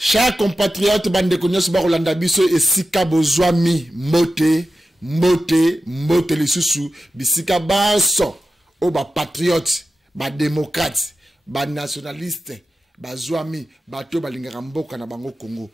Chers compatriotes, bandeko nyonso bakolanda biso esika bozwami mbote mbote mbote lisusu bisika banso oyo bapatriote bademokrate banationaliste bazwami bato oyo balingaka mboka na bango congo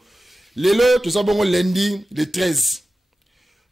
lelo toza bongo lundi le 13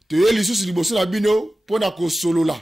toye lisusu liboso na bino mpo na kosolola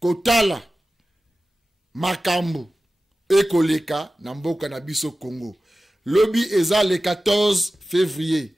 kotala makambo ekoleka na mboka na biso congo lobi eza le 14 février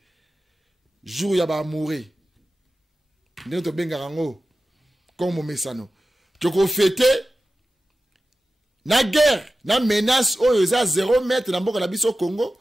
jour ya baamoureux ndenge tobengaka yango comme momesano tokofete na guerre na menace oyo eza 0 mètre na mboka na biso congo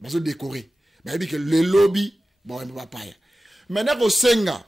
bazo decorer bayebi ke le lobi bawembe bapaya maintenant kosenga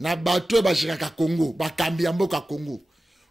na bato oyo bageraka congo bakambi ya mboka congo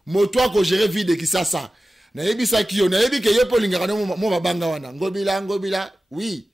moto akogere vie de kisasa nayebisaki yo nayebi ke yo mpe olingaka no mo babanga wana ngobila ngobila wi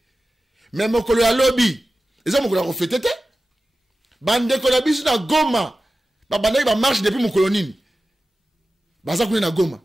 me mokolo ya lobi eza mokolo ya kofete te bandeko na biso na goma babandaki bamarche depuis mokolo nini baza kuna na goma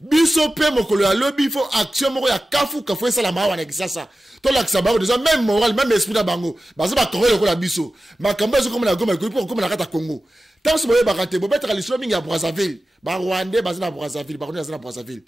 biso mpe mokolo ya lobi ifo action moko ya kafu kafu esalama awa na kisasa tolakisa bango deja meme moral meme esprit na bango baza bakoro lokola biso makambo ezokoma na goma ekoki mpo kokoma na kati ya congo ntango so boyebaka te bobetaka lisolo mingi ya brazzaville barwandais baza na brazzaville bakonde baza na brazzaville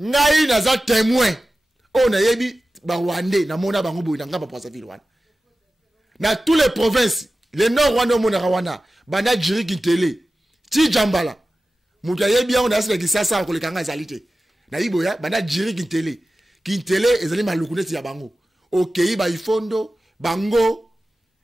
ngai naza temoin oyo nayebi barwandais namona bango boye na ngai ba brazzaville wana na tous les provinces le nord wana omonaka wana banda jiri kintele ti jambala moto ayebi yango nayasi na kisasa awa koleka ngai azali te nayebi boya banda jiri kintele kintele ezali maluku neti ya bango okei baifondo bango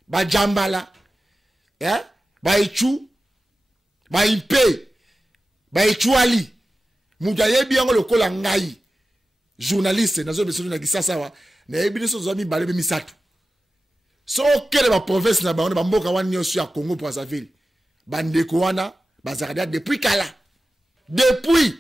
bajambala eh? baichu baimpe baichuali moto ayebi yango lokola ngai journaliste nazo yebisa bino na kisasa awa nayebi nyonso toza mibale mpe misato so okende baprovince na bango na bamboka wana nyonso ya congo brazzaville bandeko wana bazalaka deya depuis kala depuis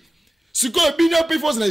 sikoyo bino mpe fosi na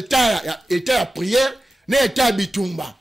eta ya priere na eta ya bitumba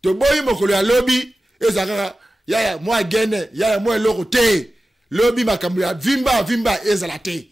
toboyi mokolo ya lobi ezala kaka yaya mwa gene yaya mwa eloko te lobi makambo ya vimba vimba ezala te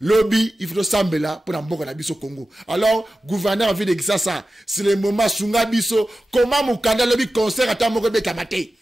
lobi il faut tosambela mpo na mboka na biso congo alors gouverneur en ville de kisasa si le moment sunga biso koma mokanda lobi concert ata moko ebetama te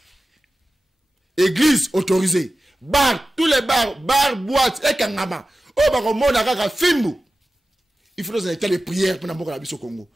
église autorisée bar tous les bars bar boite ekangama oyo oh, bakomona kaka fimbu il faut tozala etale prière mpo na mboka na biso congo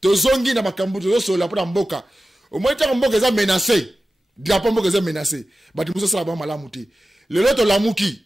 tozongi na makambo tozosolola mpo na mboka omoni ntango mboka eza menace drapo mboka eza menase bato mosusu asala bango malamu te lelo tolamuki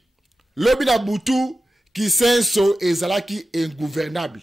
lobi na butu kisenso ezalaki ingouvernable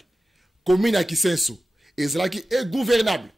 komine ya kisenso ezalaki ingouvernable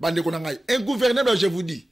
bandeko na ngai ingouvernable je vous dis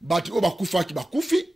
bato oyo bakufaki bakufi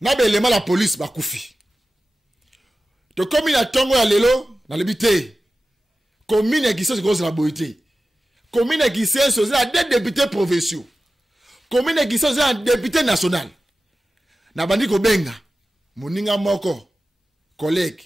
na baelema ya polise bakufi tokomi na ntongo ya lelo nalobi te commune ya kisenso ekozala boye te commune ya kisenso eza na de député provinciaux commune ya kisenso eza na député national nabandi kobenga moninga moko collègue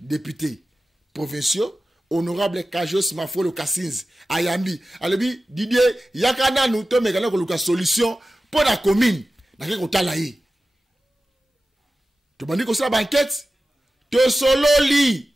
député provinciaux honorable kajos mafolo kasinzi ayambi alobi didie yaka nanu tomeka na koluka solution mpo na commune nake kotala ye tobandi kosala bankete tosololi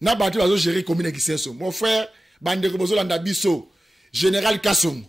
na bato bazogere commune ya kisenso mon frère bandeko bozolanda biso général kasongo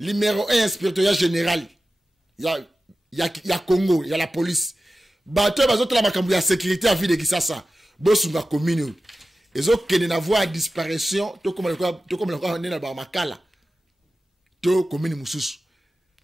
numéro 1 inspirito ya général ya, ya, ya congo ya la police bato oyo bazotala makambo ya sécurité ya ville de kisasa bosunga commune oyo ezokende na voi ya disparition tokomela nde na bamakala to commune mosusu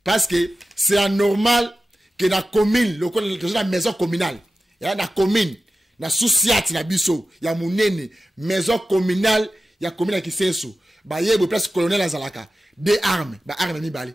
parce que c'est anormal que na commune lokola toza na maison communale ya na commune na susiati na biso ya monene maison communale ya commune ya kisenso baye boye place colonel azalaka de arme baarme mibale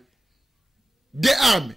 de arme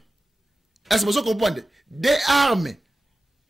ese bozo comprendre de arme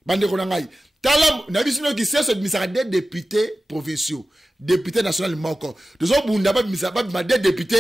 bandeko na ngai tala na biso bino kiseso ebimisaka de député provinciaux député national moko tozobunda babimisa babima de député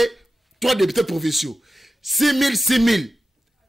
trois député provinciaux 6000 6000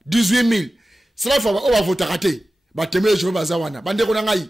18000 sala faba oyo bavotaka te batemele jehova baza wana bandeko na ngai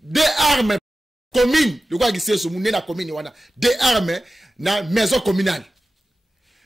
de arme commune lokola kiseso munene ya commune wana de arme na maison communale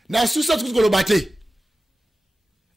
na susi atukuti koloba te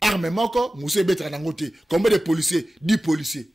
arme moko mosusu ebetaka nango te combien de policier di policier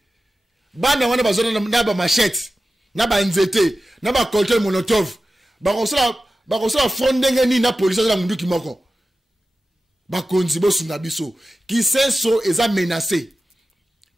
bana wana bazona na bamachete na banzete na bacoltol monotove bakosala bakosala fo ndenge nini na polisi azala munduki moko bakonzi bosunga biso kisenso eza menace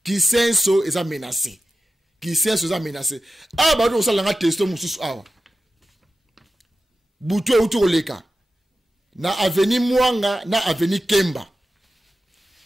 kisenso eza menace kisenso eza menace awa ah, bato kosalela nga testo mosusu awa butu euti koleka na aveni mwanga na aveni kemba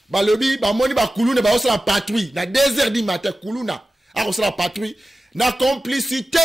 balobi bamoni bakuluna bakosala patrouille na 2 heures du matin kuluna akosala patrouille na complicité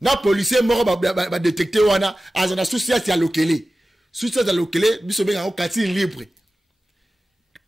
na policier moko badetecte ba, ba wana aza na susiasi ya lokele susiasi ya lokele biso benga yango katine libre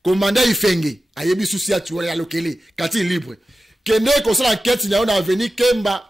komanda ifenge ayebi susi ya tiwa ya lokele kati libre kende kosala nketi na yo na aveni kemba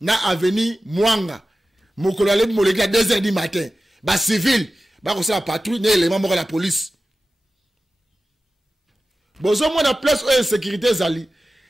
na aveni mwanga mokolo ya lebi moleki ya 2 heures du matin bacivile bakosala patrouille na elema moko ya polise bozomona place oyo insécurité ezali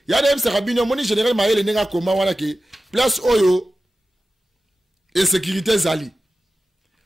ya nayebisaka bino omoni général mayele ndenge akoma wana ke place oyo insécurité ezali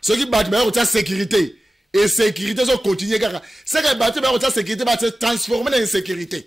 soki bato baya kotya sécurité insécurité ezokontinue kaka seke bato baya kotya sécurité base transforme na insécurité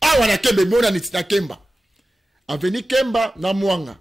awa na kemba emona niti na kemba aveni kemba na mwanga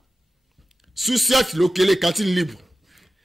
susiat lokele kantine libre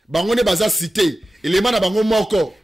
bango nde baza cité elema na bango moko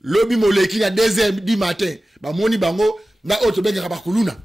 lobi moleki na 2 heures du matin bamoni bango na oyo tobengaka bakuluna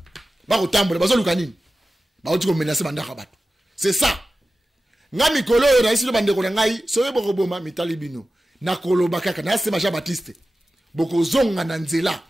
bakotambola bazoluka nini bauti komenase bandako ya bato c'est ça nga mikolo oyo nayisi bino bandeko na ngai soki bokoboma mitali bino nakoloba kaka nayasema jean baptiste bokozonga na nzela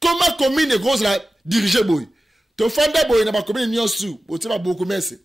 koma commune ekozala dirige boye tofanda boye na bakomine nyonso botie babokumese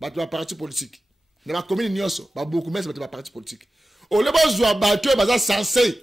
bato ya parti politique na bakomine nyonso babokumese bato ya baparti politique ole bozwa bato oyo baza sense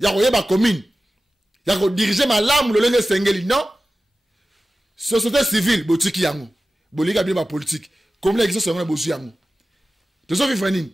ya koyeba commune ya kodirige malamu lolenge esengeli non société civile botiki yango bolinga bino bapolitike komi na existence yango na bozwi yango tozovivre nini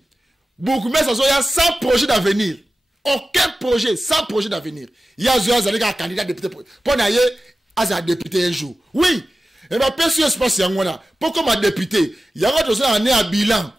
bourgmestre azoya sans projet d'avenir aucun projet sans projet d'avenir ye azoya azali kaka candidat député mpo na ye azala député un jour oui ebapesi yo espace yango wana mpo koma député yango tozalaka ne ya bilan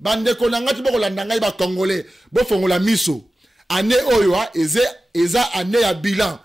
bandeko na ngai ti bokolanda ngai bacongolais bofongola miso ane oyo ah, eza, eza ane ya bilan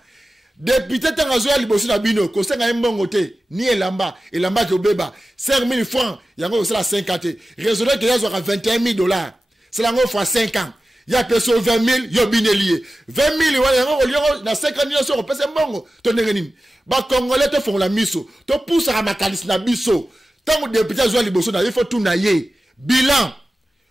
depute ntango azoya liboso na bino kosenga ye mbongo te ni elamba elamba ake obeba 5000 franc yango ekosala 5 ans te raisonne ke ye azwaka 21 000 dollars sala yango fois 5 ans ye apesi yo 20 000 yo obineli ye 20 000 wana yango oliongo na 5 ans nyonso okopesa mbongo to ndenge nini bacongolais tofongola miso topusaka makanisi na biso ntango depute azwa liboso na ye fo tuna ye bilan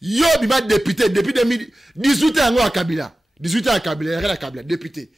yo bima depute depuis 2018 yango ya kabila 18 ya kabila yaka na kabila depute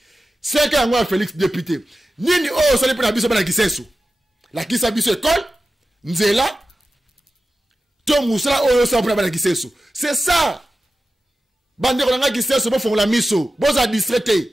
5 yango ya félix depute nini oyo osali mpo na biso bana kisesu lakisa biso ekole nzela to mosala oyo osala mpo na bana kisesu c'est ça bandeko na ngai kisesu bofongola miso bozala distre te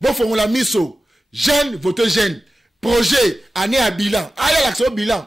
bofongola miso jeune vote jeune projet année ya bilan aya alakisa yo bilan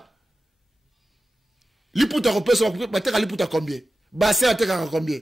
liputa kopesa bateka liputa combien bassin atekaka combien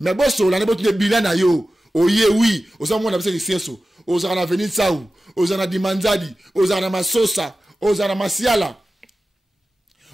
mais bosolana botinde bilan na yo oye wi oza mwana biso lisieso ozalaka na aveni nsau ozala na dimanzadi ozala na masosa ozala na masiala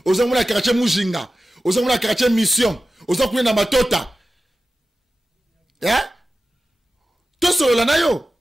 oza mwana quartier mujinga oza mwana quartier mission oza kuna na matota eh? tosolola na yo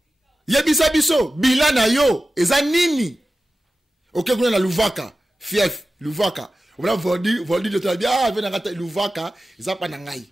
yebisa biso bila na yo eza nini oke kuna na luvaka fief luvaka omona voldi voldi de tolabia ah, ave nanga ta luvaka eza pa na ngai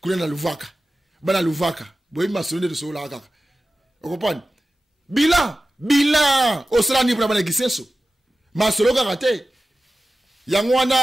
kuna na luvaka bana luvaka boyebi masolo nde tosololaka kaka okompane bilan bilan osala nini mpona bana kisenso masolo kaka te yango wana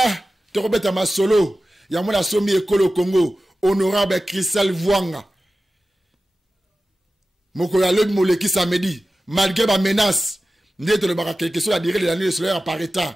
tokobeta masolo yango nasombi ekolo congo honorable cristal vuanga mokolo ya lobi moleki samedi malgré bamenace nde tolobaka quelque chose adire de la nuit esolera par état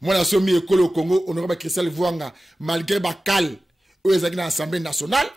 mwana somi ekolo congo honorable cristal vuanga malgré bakale oyo ezalaki na assemblée nationale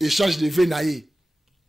echange de vie na ye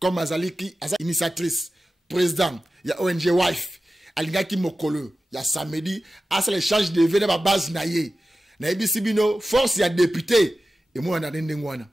comme azaliki aza initiatrice président ya ong wife alingaki mokolo ya samedi asala echange de vie na babase na ye nayebisi bino force ya député emonana nde ndenge wana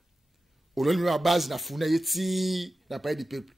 ololi mpe babase na funa ye ti na palais du peuple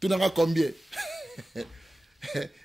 tunanga combien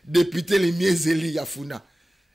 député lemi ezeli ya funa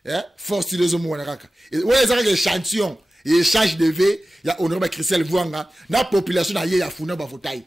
eh? force ile ezomona kaka wana eza kaka échantillon échange de ve ya honorable christel vuanga na population na ye ya funa bavotai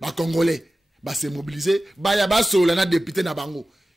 bacongolais base mobilise baya basolola na député na bango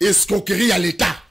escroquerie ya leta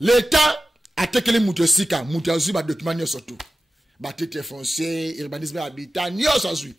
leta atekeli moto esika moto azwi badokima nyonso tu batite foncier urbanisme ya habitat nyonso azwi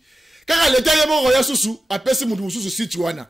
kaka leta ye moko ya susu apesi moto mosusu site wana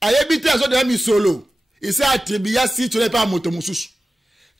ayebi te azodela misolo esi atribi ya site wana epai ya moto mosusu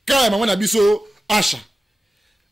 kaka ya mama na biso asha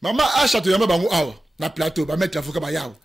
mama asha toyamba bango awa na plateau bamaitre avoka bayawa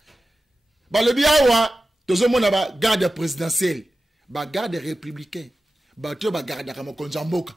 balobi awa tozomona bagarde présidentielle ba garde républicain bato oyo bagardaka mokonzi ya mboka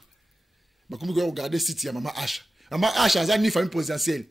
bakomi koya kogarde site ya mama asha mama asha aza ni famille présidentielle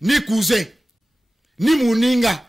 ni cousin ni moninga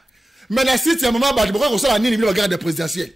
me na site ya mama bato bokoki kosala nini bino bagarde présidentielle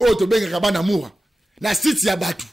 oyo tobengaka bana mura na site ya bato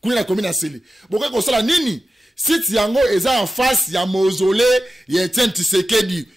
kuna na komi na sele bokoki kosala nini site yango eza en face ya mausolée ya etienne tisekedi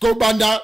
kobanda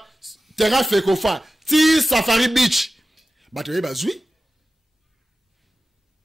terrain fekofa ti safari beach bato baye bazwi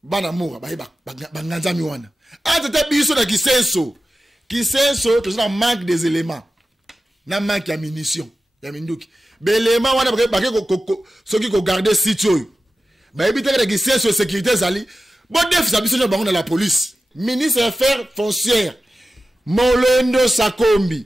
bana mora baye banganzami wana atata ah, biso na kisenso kisenso toza na manque des éléments na manque ya munition ya minduki belema wana bake soki kogarde site oyo bayebi teke na kisenso ya sécurité ezali bodefisa biso nyo bango na la police ministre ya affaire foncière molendo sakombi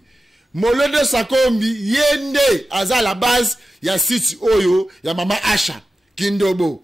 molendo sakombi ye nde aza la base ya site oyo ya mama asha kindobo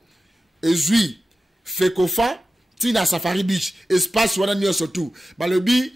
ezwi fekofa ti na safari beach espace wana nyonso tu balobi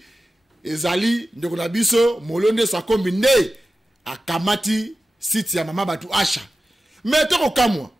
ezali ndeko na biso molonde sakombi nde akamati site ya mama bato asha me to kokamwa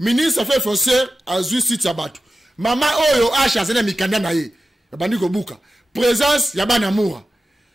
ministre affaire foncière azwi site ya bato mama oyo asha azali na mikanda na ye babandi kobuka présence ya bana mura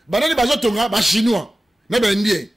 banani bazotonga bachinois na baindien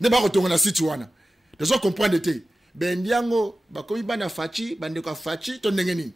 nde bakotonga na site wana tozo comprendre te bendi yango bakomi bana faci bandeko ya faci to ndenge nini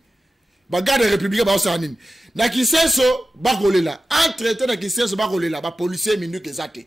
bagarde républicain baosala nini na kisenso bakolela entre te na kisenso bakolela bapolicier minduki eza te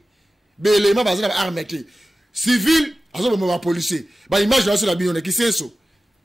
belema baza na baarme te civil azoboma bapolicier baimage na baso na bino na kisenso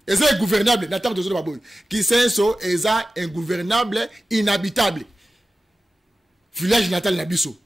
eza ingouvernable na ntango tozoloba boye kisenso eza ingouvernable inhabitable village natal na biso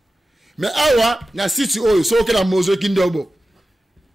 me awa na siti oyo soki oke na mozo kindobo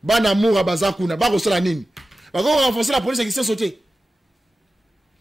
bana mura baza kuna bakosala nini bakoki korenforce la polise ya kisenso te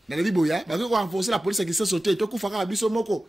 nalobi boya bakoki korenforce la polise ya kisenso te tokufa kaka biso moko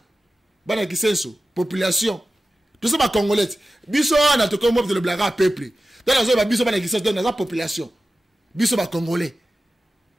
bana ya kisenso population toza bacongolais te biso wana tokomi mobte loblaka peuple to nazoyeba biso bana ya kisenso te naza population biso bacongolais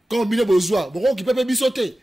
comme bino bozwa bokokipe mpe biso te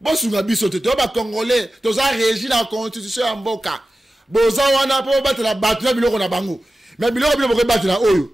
bosunga biso te toyo bacongolais toza régi na constitution ya mboka boza wana mpo bobatela bato na biloko na bango me biloko bino bokobatela oyo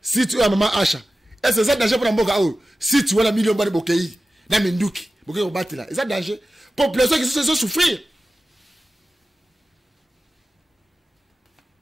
site oyo ya mama asha ese eza danger mpo na mboka oyo site wana milio bani bokei na minduki bokei kobatela eza danger population kisusu ezosouffrir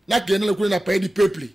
nakende lokuna na pays du peuple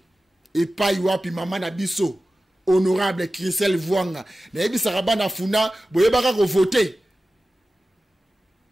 epai wapi mama na biso honorable chrisel vuanga nayebisaka bana funa boyebaka kovote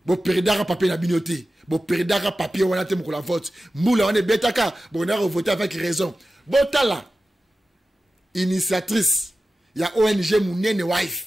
boperdaka papier na bino te boperdaka papier wana te mokolo ya vote mbula wana ebetaka bokendaka kovote avec raison botala initiatrice ya ong monene wife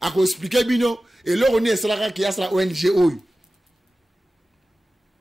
akoexplike bino eloko nini esalaka ke asala ong oyo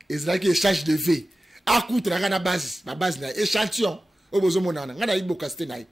ezalaki échange de vie akutanaka na base babase na ye échantillon oyo bozomonana ngai nayebi bokasite na ye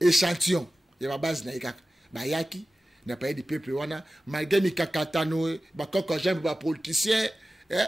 échantillon ya babase na ye kaka bayaki na paye du peuple wana malgré mikakatano bakoko jambe bapoliticien eh?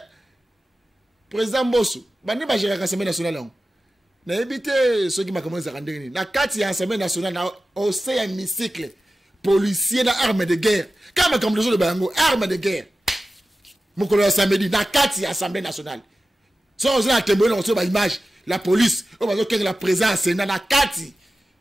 président mboso bande bageraka assemblée nationale yango nayebi te soki makambo ezalaka ndenge nini na kati ya assemblée nationale na ose ya micycle policier na arme de guerre kaka makambo tozoloba yango arme de guerre mokolo ya samedi na kati ya assemblée nationale soki ozala tembo eloko soki baimage la police oyo bazokengela président ya sena na kati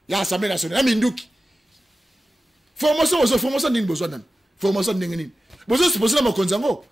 ya assemblée nationale na minduki formation bozo formation nini bozwa nani formation ndenge nini bozo supposé na mokonzi yango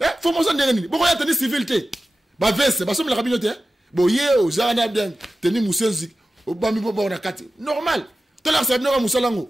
eh, formation ndenge nini bokoya teni civil te baveste basomelaka bino te eh? boye ozala na bien teni mosenzi obambi mpo bao na kati normal tolakisa bino ka mosala yango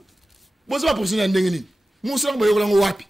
boza baprofessionnel ya ndenge nini mosala yango bayokola yango wapi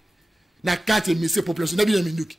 na kati ya misie population na bino ya minduki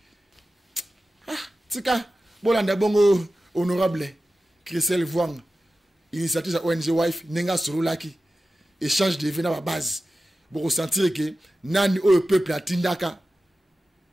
ah, tika bolanda bongo honorable christel voang initiative ya ong wife ndenge asololaki échange de vie na babase bokosentire ke nani oyo peuple atindaka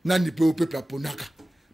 nani mpe oyo peuple aponaka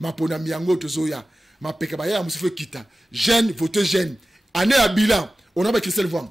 maponami yango tozoya mapeka baya ya mosusu ekita jeune vote jeune année ya bilan ona ba christel voang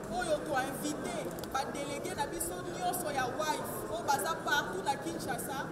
oyo to invite ba délégués na biso nyoso ya wife oyo baza partout na Kinshasa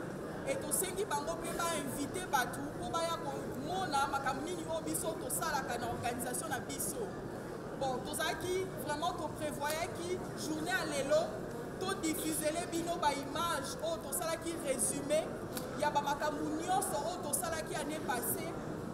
et tosengi bango mpe ba invite bato mpo baya komona makambo nini oyo biso tosalaka na organisation na biso bon tozalaki vraiment toprevoyaki journée ya lelo todifusele bino baimage oyo tosalaki résumé ya bamakambo nyonso oyo tosalaki année passé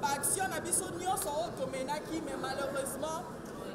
baaction na biso nyonso oyo tomenaki mais malheureusement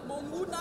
monguna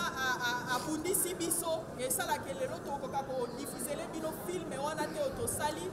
abundisi biso esalaki lelo tokoka kodifizele bino filme wana te oyo tosali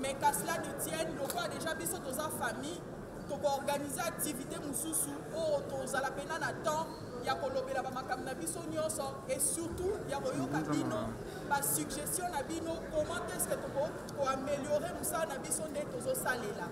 mais qu'à cela ne tienne lokola déjà biso toza famille tokoorganize activité mosusu oyo tozala mpena na temps ya kolobela bamakambo na biso nyonso et surtout ya koyoka bino basuggestion na bino comment est ce que tokoameliore mosala na biso nde tozosalela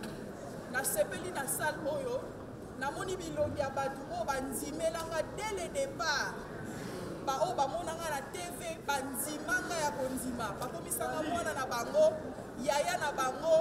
nasepeli na salle oyo namoni bilongi ya bato oyo bandimela nga dès le départ baoyo bamona nga na tv bandima nga ya kondima bakomisanga mwana na bango yaya na bango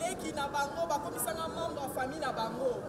leki na bango bakomisanga membre ya famille na bango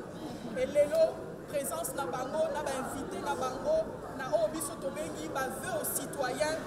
elelo présence na bango na bainvité na bango na oyo biso tobengi baveu au citoyen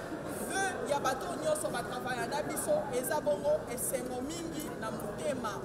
veu ya bato nyonso batravaya na biso eza bongo esengo mingi na motema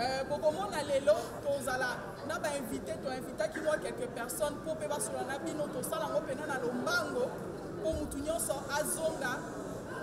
euh, bokomona lelo tozala na bainvite toinvitaki mwa quelques personnes mpo mpe basola na bino tosala yango mpena na lombango mpo motu nyonso azonga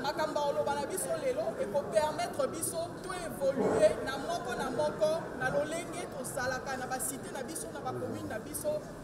makambo oloba na biso lelo ekopermettre biso toevolue na moko na moko na lolenge tosalaka na basite na biso na bacommune na biso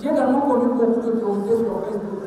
J'ai également connu beaucoup de sur Facebook.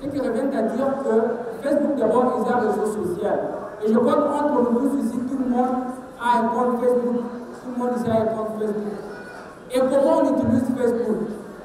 Ce qui revient à dire que Facebook, d'abord, est un réseau social. Et je crois qu'entre nous ici, tout le monde a un compte Facebook. Tout le monde ici a un compte Facebook. Et comment on utilise Facebook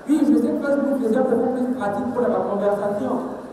Oui, je sais que Facebook est beaucoup plus pratique pour la conversation.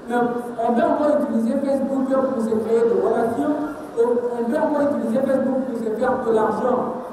Mais on peut encore utiliser Facebook pour se créer des relations on peut encore utiliser Facebook pour se faire de l'argent.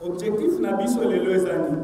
Objectif na biso lelo ezali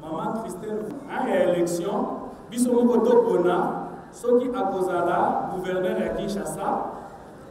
mama Christelle aya election biso moko topona soki akozala gouverneur ya Kinshasa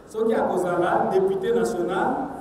soki akozala député national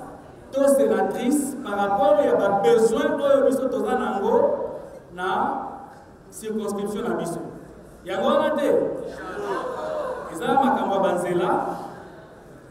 to sénatrice par rapport ya ba besoin oyo biso toza nango na circonscription na biso yango wana te eza makambo ya banzela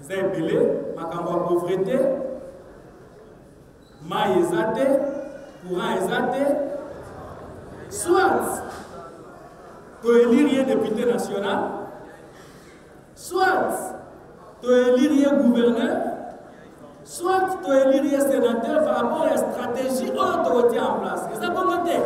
eza ebele makambo ya pauvrete mai eza te courant eza te soit toelire ye depute national Soit to élire ye gouverneur, soit to élire ye sénateur par rapport à la stratégie oyo tokotia en place. Eza bongo te.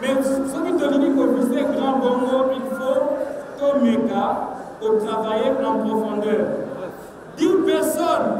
Mais soki tolingi kovise grand bongo, il faut tomeka kotravailler en profondeur. 10 personnes,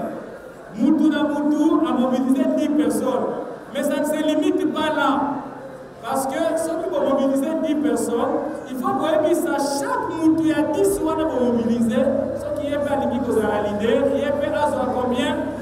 mutu na mutu a mobiliser 10 personnes. Mais ça ne se limite pas là. Parce que soki bo mobiliser 10 personnes, il faut ko ebisa chaque mutu ya 10 wana bo mobiliser, soki ye pe alingi ko zala leader, ye pe azwa combien?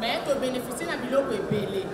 mais to beneficie na biloko ebele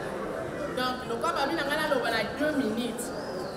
donc lokola babi na ngai naloba na 2 minutes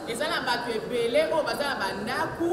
eza na bato ebele oyo baza na bandako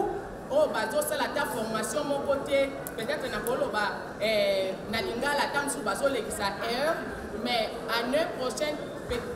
oyo bazosala ata formation moko te peut-être nakoloba eh, na lingala ata mosusu bazolekisa heure mais année prochaine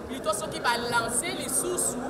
plutôt soki balanse lisusu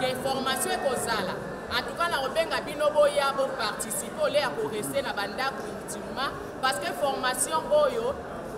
ke formation ekozala en tout cas nakobenga bino boya boparticipe ole ya koreste na bandako ultima Parce que formation oyo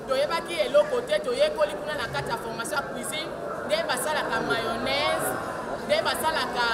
toyebaki eloko te toyekoli kuna na kati ya formation ya cuisine nde basalaka mayonnaise nde basalaka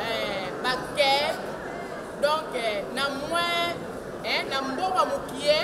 eh, bakete donc eh, na moins eh, na mbongo mokie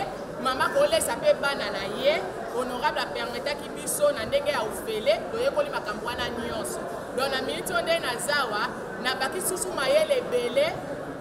mama kolesa mpe bana na ye honorable apermetaki biso na ndenge ya ofele toyekoli makambo wana nyonso donc na miniti oyo nde nazawa nabaki susu mayele ebele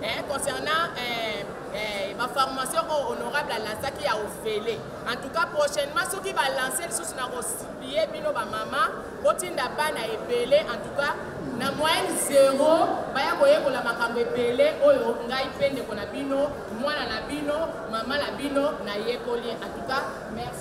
eh, concernant eh, Eh, ba formation oyo oh, honorable alansaki ya ofele en tout cas prochainement soki balanse lisusu na kosiplie bino bamama botinda bana ebele en tout cas na moyenne zero baya koyekola makambo ebele oyo ngai mpe ndeko na bino mwana na bino mama na bino nayekoli en tout cas merci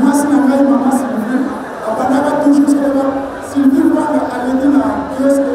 mwasi na ngai mama sylvie abandaka toujours soloba sylvie vanda aleki na kioske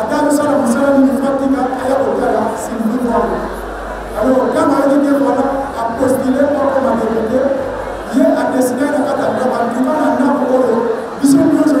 ata kosala mosala nini fatika aya kotala sylvie vanda alors ntango ayaki te vanda apostile mpo akoma depute ye adeside na kati ya ndako antuka na ndako oyo biso nyonso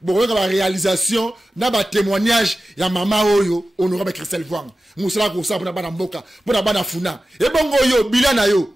bokoyoka ba réalisation na ba témoignage ya mama oyo honorable christelle vwang mosala kosala mpona bana mboka mpona bana funa ebongo yo bila na yo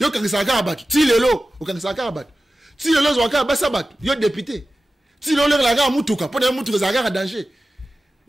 yo okangisaka kaka bato ti lelo okangisaka kaka bato ti lelo ozwaka kaka basi ya bato yo député ti lelo olengela kaka motuka mpona yo motuka ezalaka kaka danger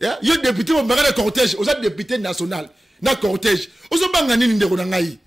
eh, yo depute bobanga na cortège oza depute national na cortège ozobanga nini ndeko na ngai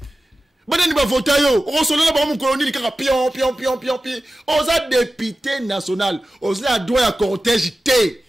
banani bavota yo okosolola bango mokolo nini kaka pion pion pion pion pion oza depute national oza na droit ya cortège te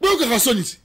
boyokaka soni ti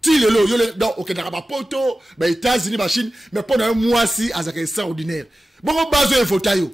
ti lelo yo donc okendaka bapoto baétats-unis bachine mais mpo na yo mwasi azalaka extraordinaire bongo bazo evota yo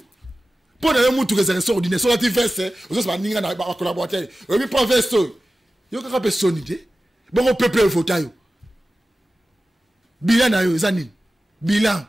mpo na yo mutuka ezala soko dine soki olati veste ozosa baninga na bakolabora te oyebi mpo veste oyo yo kaka mpe soni te bongo peuple evota yo bilan na yo eza nini bilan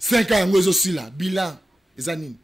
5 ans yango ezosila bilan eza nini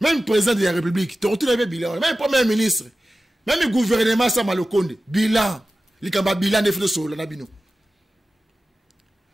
même président de la république tokotuna mpe bilan wana même premier ministre même gouvernement sama lokonde bilan likambo ya bilan nde fo tosolola na bino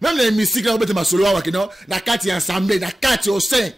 meme na hémicycle nakobeta masolo awa kino na kati ya assemblée na kati au sein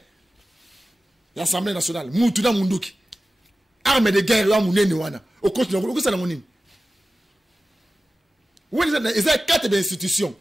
ya assemblée nationale mutu na munduki arme de guerre ya munene wana okoti nango okosala nango nini wana eza carte d'institution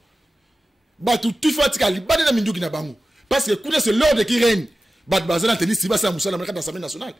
bato tufa tika libanda na minduki na bango parce que kuna c'est l'ordre qui règne bato baza na tenisi basala mosala na kati ya assemblée nationale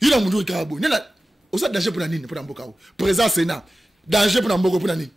ina munduki kaka boye nena oza danger mpo na nini mpo na mboka o président sénat danger mpo na mboka mpo na nini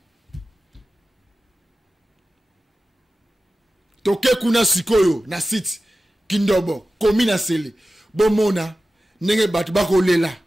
toke kuna sikoyo na site kindobo komi na sele bomona ndenge bato bakolela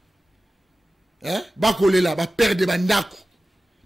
eh? bakolela baperde bandako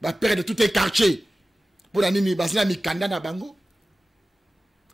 baperde tout un quartier mpo na nini baza na mikanda na bango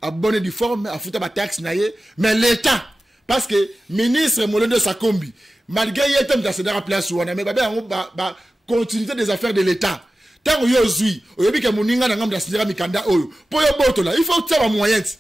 abonne du forme afuta ba taxe na ye mais l'etat parce que ministre molende sakombi malgré ye te moto asedaka place wana mais babe yango ba, ba continuité des affaires de l'etat ntango yo ozwi oyebi ke moninga na ngai moto asindaka mikanda oyo mpo yo obotola il faut otia bamoyen ti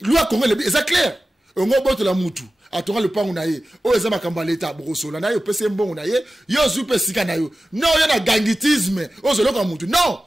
loi congo elebi eza claire ongo obotola mutu atonga lopango na ye oyo eza makambo ya leta bokosola na ye opesi ye mbongo na ye yo ozwi mpe esika na yo no oyo na gangitisme ozoloka mutu non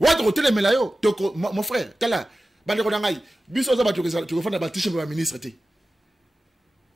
wana tokotelemela yo toko mon frère tala bandeko na ngai biso oza bato tokofanda batishe mpe baministre te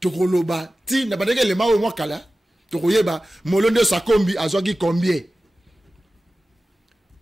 tokoloba ti na bandenge elema oyo mwa kala tokoyeba molo nde sakombi azwaki combien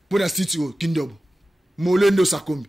mpo na siti oyo kindobo molo nde osakombi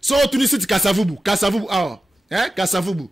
soko otuni siti kasavubu kasavubu awa eh, kasavubu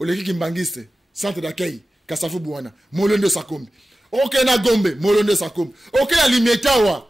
oleki kimbangiste centre d'accueil kasafu buana molende sakombi oke na gombe molende sakombi oke ya limetawa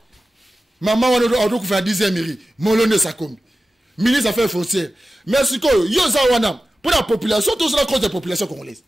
mama wana aotokufa ya 10 miri molende sakombi ministre affaire foncière mais sikoyo yo oza wana mpo na population tozala cause ya population congolaise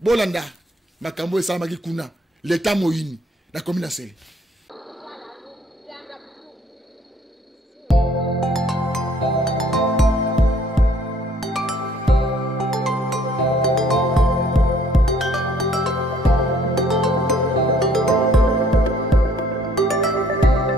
bolanda makambo esalamaki kuna leta moyini na komi na seli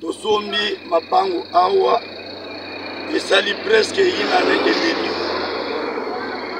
tosombi mapango awa esali preske inane eleki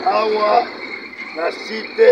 awa na site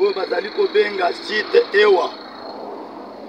oyo bazali kobenga site ewa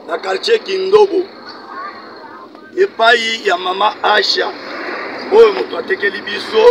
na quartier kindobo epai ya mama asha oyo moto atekeli biso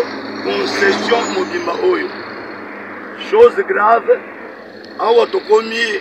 concession mobimba oyo chose grave awa tokomi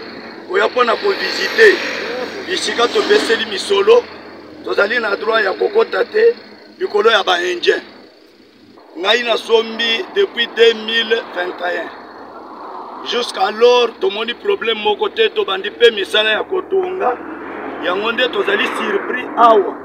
koya mpo na kovisite bisika topeseli misolo tozali na droit ya kokota te likolo ya baindien ngai nasombi depuis 2021 jusqu'à lors tomoni problème moko te tobandi mpe misala ya kotonga yango nde tozali surpris awa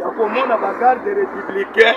ya komona bagarde républicain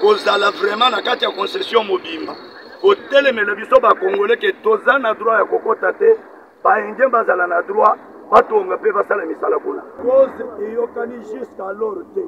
kozala vraiment na kati ya concession mobimba kotelemela biso bakongole ke toza na droit ya kokota te baindien bazala na droit batonga mpe basala misala kuna cause eyokani jusqu'à lor te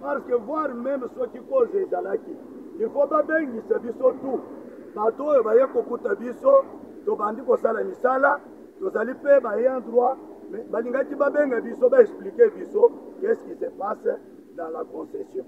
parce que voir meme soki cause ezalaki il faut babengisa biso tout bato oyo baye kokuta biso tobandi kosala misala tozali mpe baye en droit mais balingaki babenga biso baexplike biso qu'est ce qui se passe dans la concession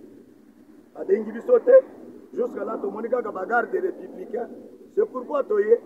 babengi biso te jusque là tomoni kaka bagarde républicain c'est pourquoi toye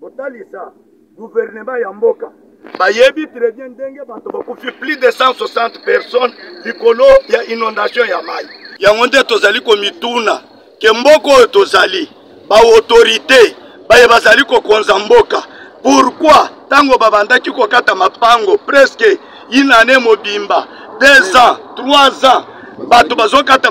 kotalisa gouvernement ya mboka bayebi très bien ndenge bato bakufi plus de 160 personnes likolo ya inondation ya mai yango nde tozali komituna ke mboka oyo tozali baautorité baye bazali kokonza mboka pourkui ntango babandaki kokata mapango preske inane mobimba 2 ans 3 ans bato bazokata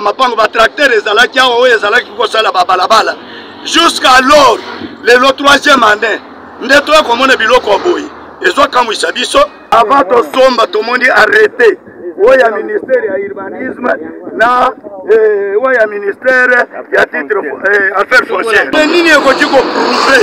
mapango batracteur ezalaki awa oyo ezalaki kosala babalabala jusqu'à lors lelo troisième année nde toya komona biloko ya boye ezokamwisa biso avant tosomba tomoni arrete oyo ya ministère ya urbanisme na eh, oyo ya ministère ya titre eh, affaire foncière mpe nini ekoki koprouve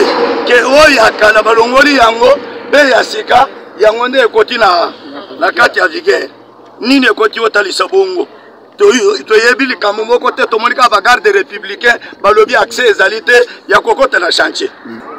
ke oyo ya kala balongoli yango mpe ya sika yango nde ekoti na kati ya vigere nini ekoti otalisa bongo toyebi likambo moko te tomoni kaka bagarde républicain balobi accès ezali te ya kokota na chantier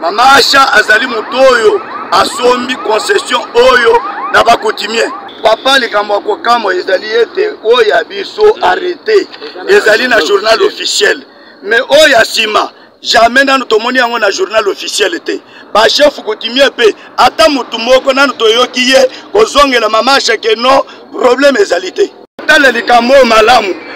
mama asha azali moto oyo asombi concession oyo na bakutimie papa likambo ya kokamwa ezali ete oyo ya biso arrete ezali na journal officiel mais oyo ya nsima jamais nanu tomoni yango na journal officiel te bachef coutumier mpe ata motu moko nanu toyoki ye kozongela mama asheke no problème ezali te tala likambo oyo malamu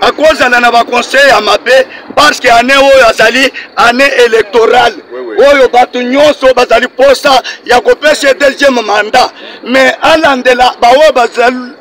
akozala na baconseil ya mabe parce que année oyo azali année électorale oyo bato nyonso bazali mposa ya kopesa ye deuxième mandat mais alandela baoyo bazali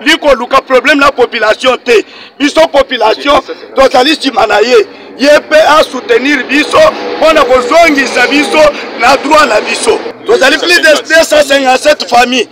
li koluka problème na population te biso population tozali nsima na ye ye mpe asoutenir biso mpo na kozongisa biso na droit na biso tozali plus de 257 famille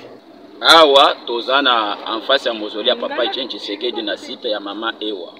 awa toza na en face ya mozoli ya papa etienne tshisekedi na site ya mama ewa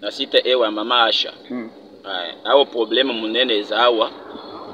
na site ewa ya mama asha hmm. eh, awa probleme monene eza awa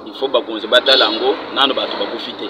ifo bakonzi batala yango nano bato bakufi te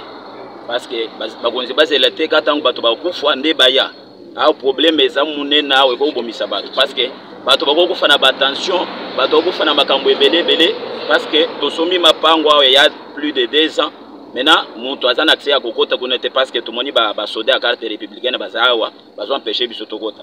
parceke bakonzi bazela te ka ntango bato bakufa nde baya awa probleme eza monene awa ekoki kobomisa bato parceke bato bakoki kokufa na batension bato bakokufa na makambo ebele ebele parceke tosombi mapango awa ya plus de deux ans maintenant moto aza na accès ya kokota kuna te parceke tomoni basoda ya carte républicaine baza awa bazo empêche biso tokota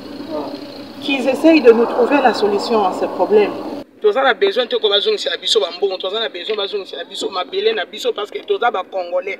qu'ils essayent de nous trouver la solution à ce problème. toza na besoin te ko bazongisela biso bambongo toza na besoin bazongisela biso mabele na biso parce que toza bacongolais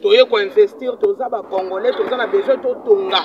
toye koinvestir toza bacongolais toza na besoin totonga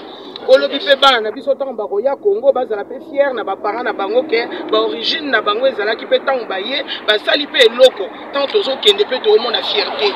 olobi mpe bana na biso ntango bakoya congo bazala mpe fiere na baparent na bango ke baorigine na bango ezalaki mpe ntango baye basali mpe eloko ntango tozokende mpe toomona fierte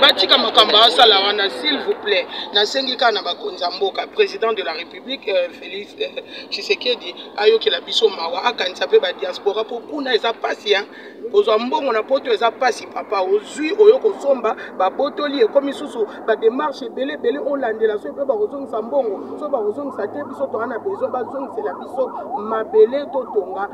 batika makambo asala wana s'il vous plaît nasengi kaka na bakonzi ya mboka président de la république euh, félix euh, tshisekedi ayokela biso mawa akanisa mpe badiaspora mpo kuna eza mpasi ya kozwa mbongo na poto eza mpasi papa ozwi oyo kosomba babotoli ekomi susu bademarche ebele ebele olandela soki mpe bakozongisa mbongo soki bakozongisa te biso toa na besoin bazongisela biso mabele totonga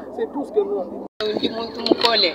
c'est tout ce que nous olingi muntu mokole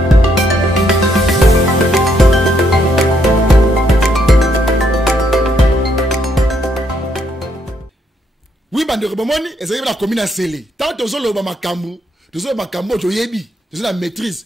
wi bandeko bomoni ezali na komi na sele ntango tozoloba makambo tozoloba makambo oyo toyebi toza na maîtrise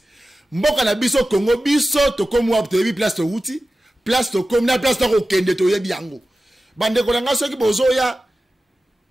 mboka na biso kongo biso tokomi wapi toyebi place towuti place tokomi na place tokokende toyebi yango bandeko na ngai soki bozoya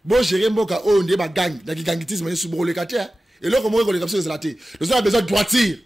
bo gérer mboka oyo nde ba gang na gigangitisme yesu bo koleka te eloko moko koleka biso ezala te toza na besoin droiture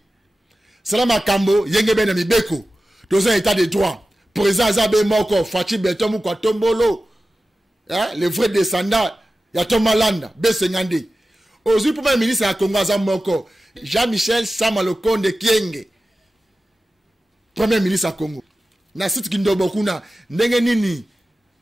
sala makambo yenge bene mibeko toza état de droit président aza be moko faci beton mukwa tombolo hein? le vrai descendant ya tomalanda besenga nde ozwi mpo ma ministre ya congo aza moko jean michel sama lokonde kienge premier ministre ya congo na site kindobo kuna ndenge nini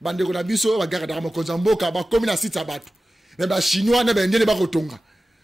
bandeko na biso bagardaka mokonzi ya mboka bakomi na site ya bato me bachinois na baindien nde bakotonga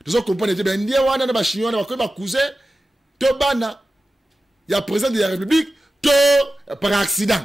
tozo comprendre te baindien wana na bachinois wana bakomi bacousin to bana ya président de la république to par accident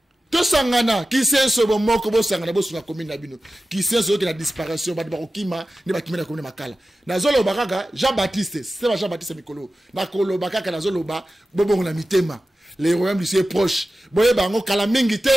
tosangana kisenso bomoko bosangana bosunga komini na bino kisenso oyoki na disparition bato bakokima nde bakimi na komini makala nazoloba kaka jean baptiste seba jean baptiste mikolo nakoloba kaka nazoloba bobongo na mitema le royaume du ciel proche boyeba yango kala mingi te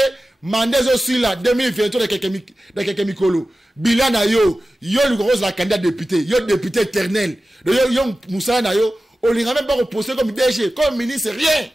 manda ezosila 2023 na keke mikolo bila na yo yo likoki kozala candidat député yo député éternel yo mosala na yo olingaka mpe bakopose comme dg comme ministre rien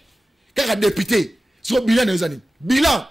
kaka depute siko bilan na yo eza nini bilan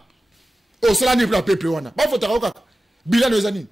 osala nini mpona peuple wana bafotaka yo kaka bilan na yo eza nini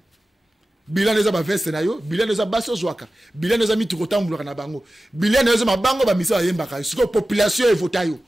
bilan na yo eza baveste na yo bilan na yo eza basi ozwaka bilan na yo eza mituka otambolaka na bango bilan na yo eza mabango bamisa bayembaka yo sikoyo population evota yo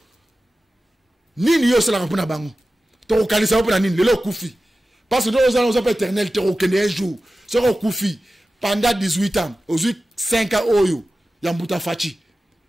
nini yo osalaka mpona bango tokokanisa yo mpona nini lelo okufi parce que oza oza mpe éternel te okende un jour soki okufi pendant 18 ans ozwi 5 ans oyo ya mbuta faci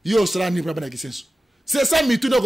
yo osala nini mpona bana kisenso c'est ça mituna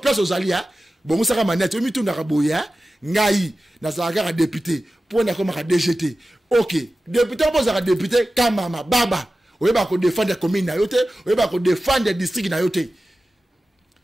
place ozali ya bongosaka manete yo mitunaka boye ngai nazalaka kaka depute mpo nakomaka dgt ok depute mpo ozalaka depute kamama baba oyebaka kodefendre commune na yo te oyebaka kodefendre district na yo te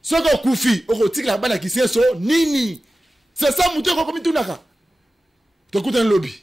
soki okufi okotikela bana kisenso nini c'est ça motu ekokomitunaka tokutani lobi